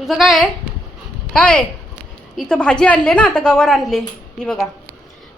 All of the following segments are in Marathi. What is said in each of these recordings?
तुझं काय आहे? काय आहे? इथं भाजी आणले ना आता गवार आणले. ही बघा.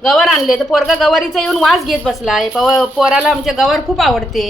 गवार आणले. तर पोरगा गवारीचा येऊन वास घेत बसला आहे पव पोराला आमच्या गवार खूप आवडते.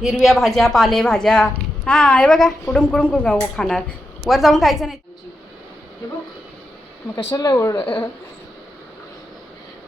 हिरव्या भाज्या पाले भाज्या. हां हे बघा. कुडूम कुडूम कुडूम खाणार. वर जाऊन खायचं नाही. हे बघ. मग कशाला ओढ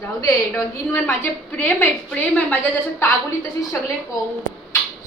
जाऊ दे डॉगींवर माझे प्रेम आहे प्रेम आहे. माझ्या जसं टागुली तशी सगळे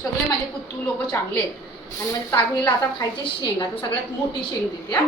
सगळे माझे कुत्तू लोक चांगले आहेत. आणि माझ्या टागुलीला आता खायचे शेंग आता सगळ्यात मोठी शेंग देते हा?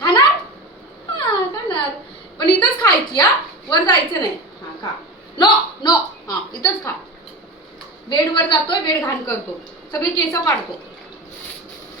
खाणार? हा खाणार. पण इथंच खायची हा? वर जायचं नाही. हा खा. नो नो हा इथंच खा. बेडवर जातोय बेड घाण करतो. सगळी केस पाडतो.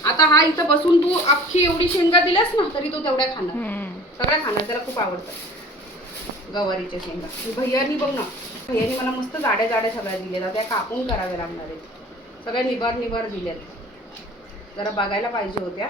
आता हा इथं बसून तू अख्खी एवढी शेंगा दिल्यास ना तरी तो तेवढ्या खाणार. सगळ्या खाणार त्याला खूप आवडतात गवारीच्या शेंगा. भैयानी बघ ना. भैयानी मला मस्त जाड्या जाड्या सगळ्या दिल्या त्या कापून कराव्या लागणार आहेत. सगळ्या निबार निबार दिल्यात जरा बघायला पाहिजे होत्या.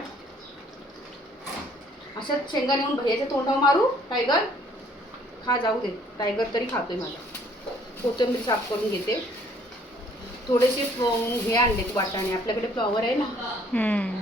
अशाच शेंगा नेऊन भैयाच्या तोंडावर मारू टायगर? खा जाऊ दे. टायगर तरी खातोय माझा. कोथिंबीर साफ करून घेते. थोडेसे हे आणले वाटाणे. आपल्याकडे फ्लॉवर आहे ना.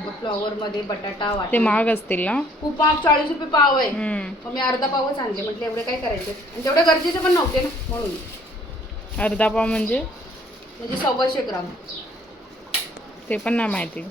मग फ्लॉवर मध्ये बटाटा ते वाटाणे महाग असतील ना? खूप महाग. चाळीस रुपये पाव आहे. मग मी अर्धा पावच आणले. म्हटलं एवढे काय करायचे? आणि तेवढे गरजेचे पण नव्हते ना म्हणून. अर्धा पाव म्हणजे? म्हणजे सव्वाशे ग्राम. ते पण नाही माहिती.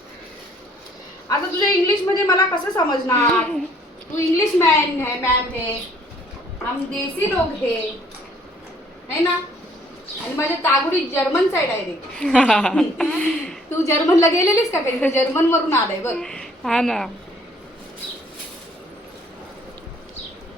आता तुझ्या इंग्लिशमध्ये मला कसं समजणार? तू इंग्लिश मॅन है मॅम है. हम देसी लोग है. है ना? आणि माझ्या तागुडी जर्मन साईड आहे रे. तू जर्मनला गेलेलीस का कधी? जर्मन वरून आलाय बघ. हा ना.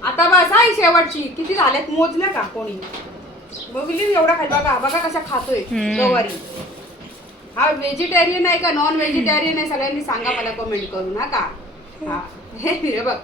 आता बस आहे शेवटची. किती झाल्यात मोजल्या का कोणी? बघली एवढा खाय बघा बघा कशा खातोय. गवारी. हा व्हेजिटेरियन आहे का नॉन व्हेजिटेरियन आहे? सगळ्यांनी सांगा मला कमेंट करून हा का? हा. हे बघ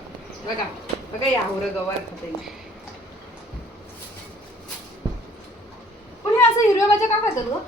बघा बघा या गवार खाते पण हे असं हिरव्या भाज्या का खातात ग?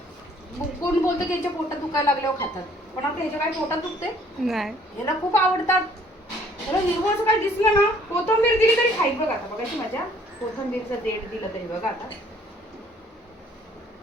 कोण बोलतं की याच्या पोटात दुखायला लागल्यावर खातात? पण आता ह्याच्या काय पोटात दुखते नाही. याला खूप आवडतात. त्याला हिरवं काय दिसलं ना? कोथंबीर दिली तरी खाईल बघ आता. बघायची माझ्या कोथंबीरचं देठ दिलं तरी बघा आता.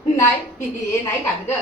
नाही हे नाही खात ग.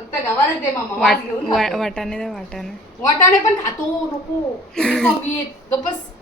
फक्त गवार दे मामा वास वाट घेऊन वा- खातो. वाटाणे दे वाटाणे. वाटाणे पण खातो नको. कमी आहेत गप्पस.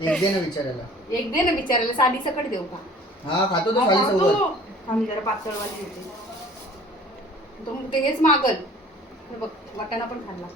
एक दे ना विचारायला. एक दे ना बिचारायला साडी सकट देऊ का? हा खातो तो. सोबत. आम्ही जरा पातळवाली होते. तो मग तेच मागल. हे बघ वाटाणा पण खाल्ला.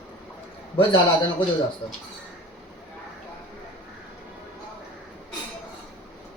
बस झाला आता नको देऊ जास्त.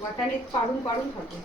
वाटाणे पाडून पाडून खातो.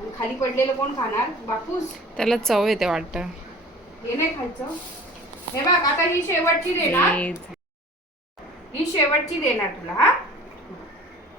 आणि खाली पडलेलं कोण खाणार? बापूस. त्याला चव येते वाटतं. हे नाही खायचं. हे बघ आता ही शेवटची देणार. ही शेवटची देणार तुला हा?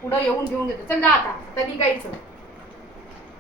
पुढं येऊन घेऊन घेतो. चल जा आता. आता निघायचं.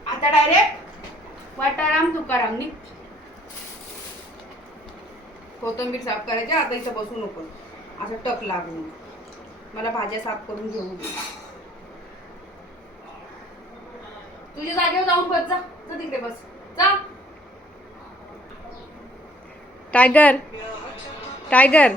आता डायरेक्ट वाटाराम तुकाराम निघ. कोथंबीर साफ करायची आता इथं बसू नको. असं टक लागू मला भाज्या साफ करून घेऊ दे. तुझ्या जागेवर जाऊन बस जा. जा तिकडे बस. जा. टायगर टायगर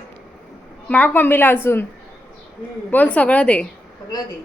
माग मम्मीला अजून. बोल सगळं दे. सगळं दे.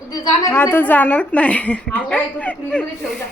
तू ते जाणार हा तो जाणारच नाही. ठेव जा.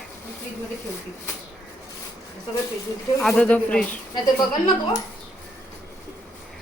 ठेवते सगळं ठेव. आता तो fridge. नाही तर बघल ना तो.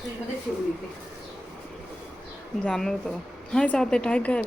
फ्रीजमध्ये ठेवून येते जाणार तो. हाय जाते टायगर.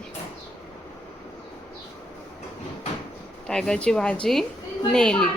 टायगरची भाजी नेली.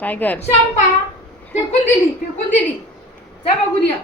टायगर शंपा फेकून दिली फेकून दिली. जा बघून या.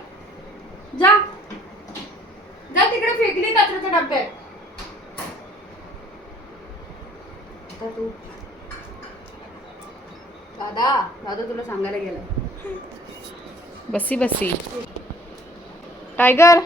जा. जा तिकडे फेकली कचऱ्याच्या डब्यात. आता तू. दादा दादा तुला सांगायला गेला. बसी बसी. टायगर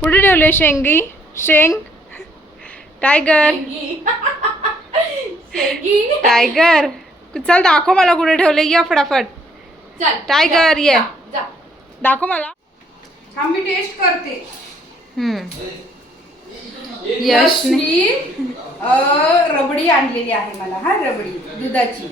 कुठे ठेवले शेंगी? शेंग? टायगर. शेंगी. टायगर. चल दाखव मला कुठे ठेवले या फटाफट. चल टायगर, ये. दाखव मला. हा मी टेस्ट करते. यशने रबडी आणलेली आहे मला हा रबडी दुधाची.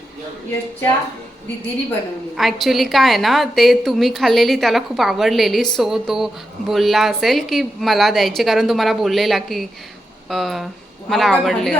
यशच्या दिदीने बनवली ॲक्च्युली काय आहे ना ते तुम्ही खाल्लेली त्याला खूप आवडलेली सो तो बोलला असेल की मला द्यायचे कारण तो मला बोललेला की मला आवडले.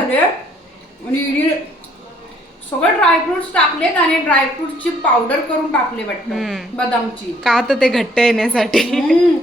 सगळं ड्रायफ्रुट्स टाकलेत आणि ड्रायफ्रुटची पावडर करून टाकले वाटतं. बदामची. का तर ते घट्ट येण्यासाठी.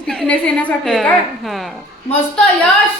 थिकनेस येण्यासाठी काय? हा. मस्त यश!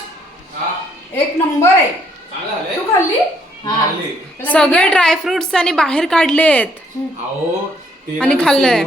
एक नंबर आहे. तू खाल्ली? हा. सगळे ड्रायफ्रुट्स आणि बाहेर काढलेत. आणि खाल्लंय.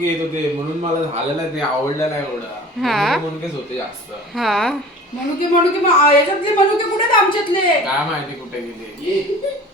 येत होते. म्हणून मला झालं नाही ते आवडलं नाही एवढं. हा. होते जास्त. हा. मनुके मनुके याच्यातले मनुके कुठे आहेत आमच्यातले? काय माहिती कुठे गेले.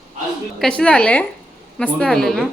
कसे झाले? मस्त झाले ना.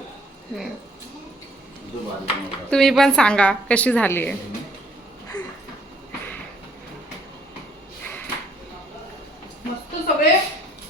तुम्ही पण सांगा कशी झाली आहे? मस्त सगळे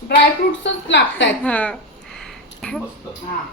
ड्रायफ्रुट्सच हा. हा.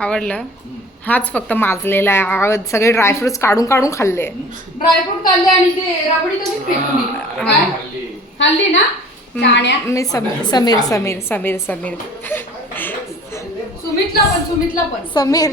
आवडलं? हाच फक्त माजलेला आहे. हा सगळे ड्रायफ्रुट्स काढून काढून खाल्ले. ड्रायफ्रूट खाल्ले आणि ते रबडी तशीच. हा? रबडी खाल्ली. ना? मी समीर समीर समीर समीर समीर. सुमितला पण सुमितला पण. समीर.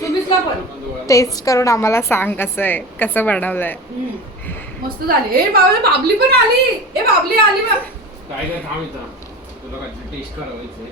सुमितला पण टेस्ट करून आम्हाला सांग कसं आहे कसं बनवलंय. मस्त झाली. ए बाबा बाबली पण आली. ए बाबली आली बघ. काय काय थांब इथं. तुला काय टेस्ट करायचंय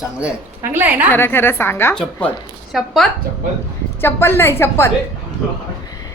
चांगलं आहे. चांगलं आहे ना? खरं खरं सांगा. चप्पल. शपथ चप्पल? चप्पल नाही चप्पल.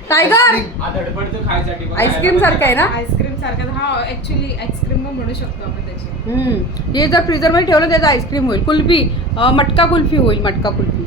टायगर! धडपडतो खायसाठी पण आईस्क्रीम सारखं आहे ना? आईस्क्रीम सारखं. हा ऍक्च्युली आईस्क्रीम पण म्हणू शकतो आपण त्याची. हम्म. हे जर फ्रीजरमध्ये ठेवलं त्याचं आईस्क्रीम होईल. कुल्फी अं, मटका कुल्फी होईल मटका कुल्फी.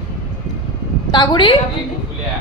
तागुडी? फुल्या.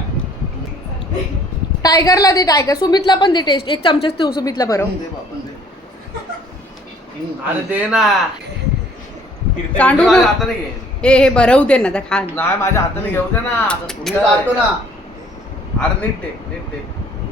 टायगरला दे टायगर. सुमितला पण दे टेस्ट एक चमचा तू सुमितला बरं दे बापन दे. हम्म. अरे दे ना. कीर्तन सांडू माझ्या नको. हाताने घे. ए हे बरं दे ना आता खा. नाही माझ्या हाताने घेऊ दे ना. मी जातो ना. अरे नीट दे नीट दे.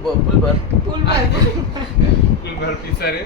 ब- फुल भर. फुल भर. पिझ्झा रे.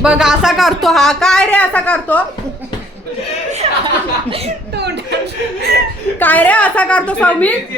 बघ असा करतो हा. काय रे असा करतो? काय रे असा करतो सौमित?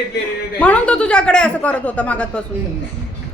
म्हणून तो तुझ्याकडे असं करत होता मागातपासून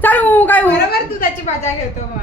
चल काय. बरोबर तू त्याची मजा घेतो मग.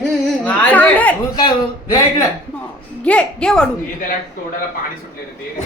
नाही हो काय हो? दे इकडे. घे घे वाढून हे त्याला तोंडाला पाणी ते रे.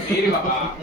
ते रे बाबा.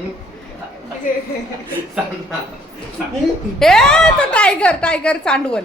ए तो टायगर टायगर चांडवल.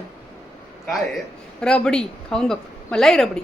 काय आहे? रबडी खाऊन बघ. मलाही रबडी.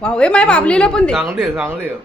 वाव ए माझ्या बाबलीला पण दे. चांगली आहे चांगली आहे.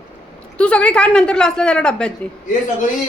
तू सगळी खा नंतर लास्टला त्याला डब्यात दे. हे सगळी.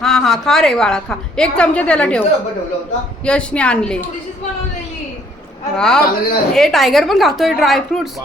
हा हा खा रे बाळा खा. एक चमचा त्याला ठेव. कोणता डब्बा ठेवला होता? यशने आणले. थोडीशीच बनवलेली. वाव. चांगली नाही. ए टायगर पण खातोय ड्रायफ्रुट्स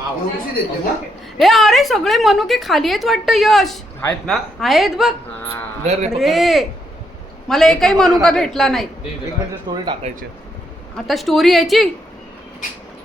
देते ए अरे सगळे मनुके खाली आहेत वाटतं यश. आहेत ना? आहेत बघ. हा. रे. अरे. मला एकही मनुका भेटला नाही. दे एक जरा. मिनिट स्टोरी टाकायची. आता स्टोरी यायची?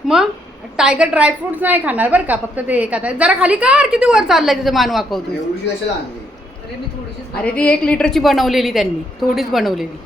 मग? टायगर ड्रायफ्रुट्स नाही खाणार बरं का फक्त ते एक आता. जरा खाली कर किती वर चाललंय त्याचं मान वाकवतो एवढीशी कशाला आणली? अरे मी थोडीशीच अरे ती एक लिटरची बनवलेली त्यांनी थोडीच बनवलेली.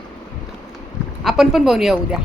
आपण पण बनवूया उद्या.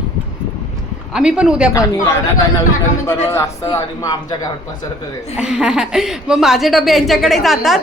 आम्ही पण उद्या बनवू. मग माझे डबे यांच्याकडे जातात.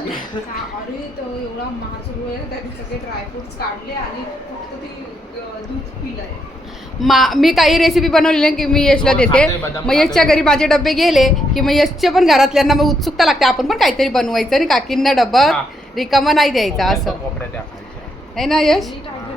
अरे तो एवढा महाग सुरू आहे ना, त्यांनी सगळे ड्रायफ्रुट्स काढले आणि फक्त ती अं, दूध पिलंय. मा मी काही रेसिपी बनवलेली की मी यशला दोन देते. खाते, बदाम मग यशच्या खाते. घरी माझे डबे गेले की मग यशच्या पण घरातल्यांना मग उत्सुकता लागते. आपण पण काहीतरी बनवायचं आणि काकींना डब्बा हा. रिकामा नाही द्यायचा असं. कोपऱ्यात त्या खायच्या. आहे ना यश?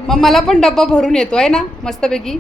मग मला पण डब्बा भरून येतो आहे ना मस्तपैकी.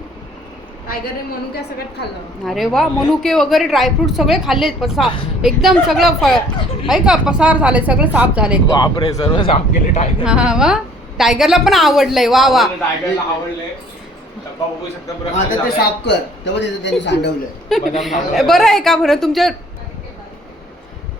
टायगरने सगळ्यात खाल्लं अरे वा मनुके वगैरे ड्रायफ्रूट सगळे खाल्ले पसा. एकदम सगळं फ आहे का पसार झाले सगळं साफ झाले. एकदम. बापरे सर्व साफ केले टायगर हा हा मग टायगरला पण आवडलंय वा वा. टायगरला आवडले डब्बा बघू शकता बरं मग आता खाली ते झालाय. साफ कर. तेव्हा तिथे त्यांनी सांडवलंय. बदाम ए, खाल्ले. बरं आहे का बरं? तुमच्या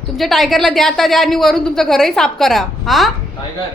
तुमच्या टायगरला द्या आता द्या आणि वरून तुमचं घरही साफ करा. हा? टायगर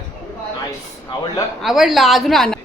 नाईस आवडलं? आवडला अजून आणा.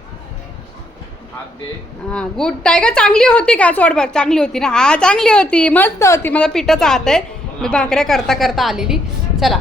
हा गुड. टायगर चांगली होती का? सोड बघ चांगली होती ना? हा चांगली होती. मस्त होती. मला पिठाचा हात आहे मी भाकऱ्या करता करता आलेली. चला.